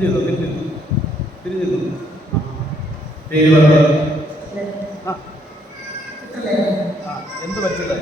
തിരിഞ്ഞു തിരിഞ്ഞു തിരിഞ്ഞു പേര് പറഞ്ഞു? ആ. എന്ത് പറ്റില്ല?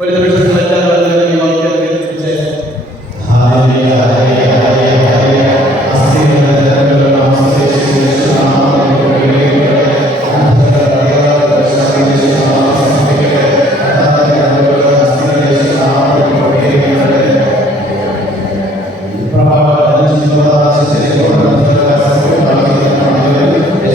ഒരു നിമിഷം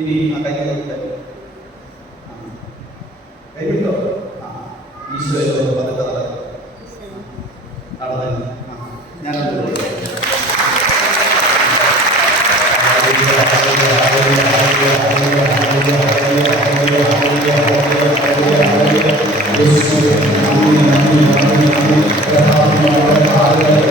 ഇനി ആ കൈ കൊടുത്ത് കൈ വിട്ടോ ആ ഈശോയോ പതുക്കെ നടക്കും നടന്നു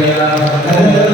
Hallelujah.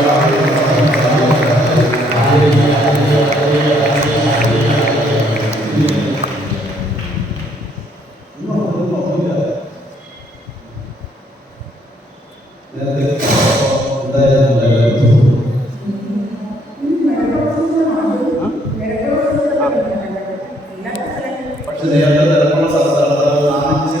പക്ഷെ നേരത്തെ തിരക്കുള്ള സ്ഥലത്താണ് നാലഞ്ച്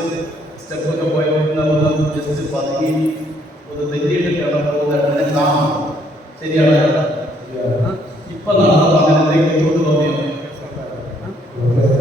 സ്റ്റെപ്പൊക്കെ പോയി നമ്മൾ ജസ്റ്റ് പതുങ്ങി ഒന്ന് തെറ്റിയിട്ടൊക്കെയാണ് പോകുന്നത് അങ്ങനെ കാണും ശരിയാണ്? ഇപ്പൊ അങ്ങനെ എന്തെങ്കിലും ബുദ്ധിമുട്ട് തോന്നിയോ?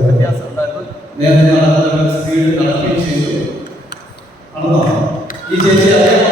വ്യത്യാസം ഉണ്ടായിരുന്നു നേരത്തെ നടക്കുന്ന സ്പീഡ് നടക്കുകയും ചെയ്തു ആണോ ഈ ചേച്ചി അറിയാമോ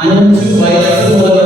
അഞ്ച് വയസ്സ് മുതലുണ്ടായിരുന്നതാണ്